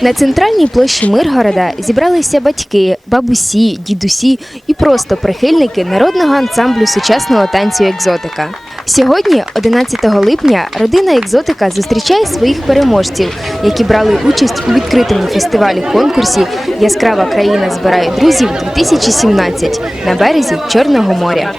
На центральній площі Миргорода зібралися батьки, бабусі, дідусі і просто прихильники народного ансамблю сучасного танцю екзотика. Сьогодні, 11 липня, родина екзотика зустрічає своїх переможців, які брали участь у відкритому фестивалі конкурсі Яскрава країна збирає друзів 2017 на березі Чорного моря.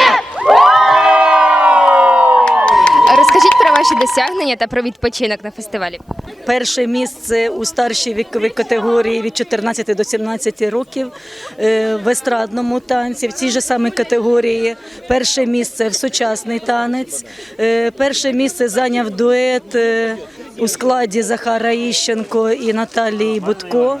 Розкажіть про ваші досягнення та про відпочинок на фестивалі. Перше місце у старшій віковій категорії від 14 до 17 років е, в естрадному танці, в цій же самій категорії. Перше місце в сучасний танець. Е, Перше місце зайняв дует е, у складі Захара Іщенко і Наталії Будко.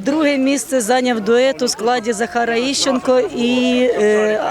Друге місце зайняв дует у складі Захара Іщенко і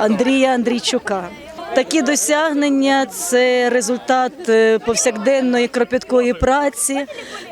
Андрія Андрійчука. Такі досягнення це результат е, повсякденної кропіткої праці,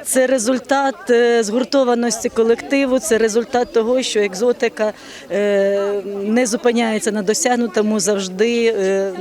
це результат е, згуртованості колективу, це результат того, що екзотика е, не зупиняється на досягнутому, завжди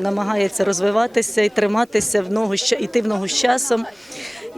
намагається розвиватися і триматися в ногу йти в ногу з часом.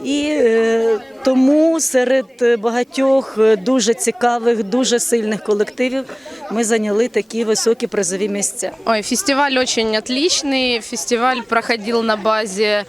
І е, тому серед е, багатьох е, дуже цікавих, дуже сильних колективів ми зайняли такі високі призові місця. Ой, фестиваль очень отличный. Фестиваль проходил на базе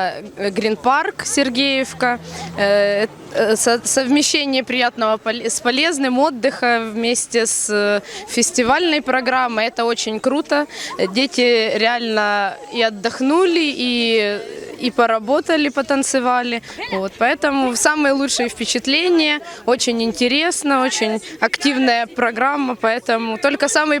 Грин Парк Сергеевка. Э, э, со- совмещение приятного пол- с полезным отдыха вместе с э, фестивальной программой. Это очень круто. Дети реально и отдохнули, и и поработали, потанцевали. Вот, поэтому самые лучшие впечатления. Очень интересно, очень активная программа, поэтому только самые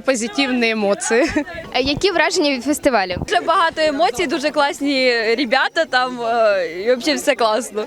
позитивные эмоции. Е, Які враження від фестивалю? Дуже багато емоцій, дуже класні ребята там е, і взагалі все класно.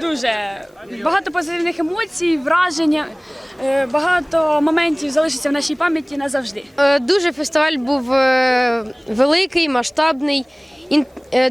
дуже багато позитивних емоцій, враження, е, багато моментів залишиться в нашій пам'яті назавжди. Е, Дуже фестиваль був е, великий, масштабний, ін- е,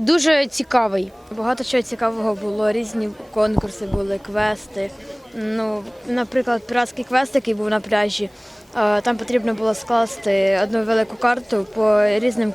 дуже цікавий. Багато чого цікавого було, різні конкурси були, квести. Ну, наприклад, піратський квест, який був на пляжі, е, там потрібно було скласти одну велику карту по різним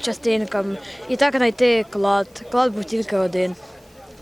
частинкам і так знайти клад. Клад був тільки один.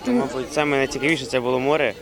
Мабуть, найцікавіше це було море.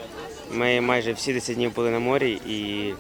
Ми майже всі 10 днів були на морі і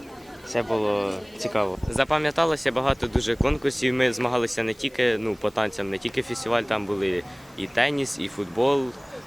це було цікаво. Запам'яталося багато дуже конкурсів. Ми змагалися не тільки ну, по танцям, не тільки фестиваль, там були і теніс, і футбол,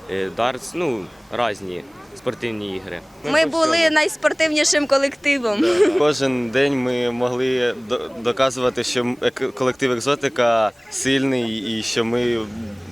і дартс, ну, різні спортивні ігри. Ми були найспортивнішим колективом. Кожен день ми могли доказувати, що колектив екзотика сильний і що ми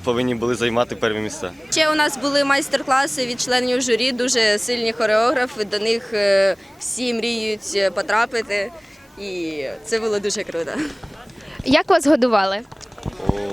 повинні були займати перві місця. Ще у нас були майстер-класи від членів журі, дуже сильні хореографи. До них е, всі мріють е, потрапити. І це було дуже круто. Як вас годували?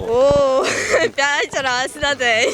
О, п'ять разів на день.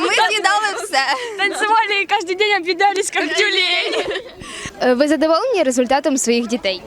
Ми з'їдали все. Танцювали кожен день об'їдались, як тюлень. Ви задоволені результатом своїх дітей?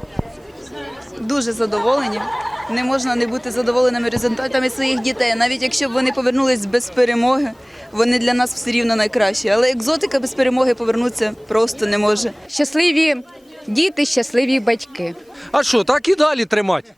дуже задоволені. Не можна не бути задоволеними результатами своїх дітей, навіть якщо б вони повернулись без перемоги. Вони для нас все рівно найкращі. Але екзотика без перемоги повернутися просто не може. Щасливі діти, щасливі батьки. А що, так і далі тримати?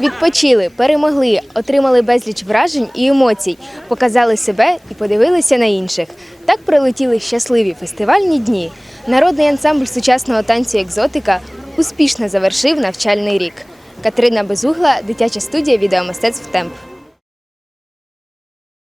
Відпочили, перемогли, отримали безліч вражень і емоцій, показали себе і подивилися на інших. Так пролетіли щасливі фестивальні дні. Народний ансамбль сучасного танцю екзотика успішно завершив навчальний рік. Катерина Безугла, дитяча студія відеомистецтв Темп.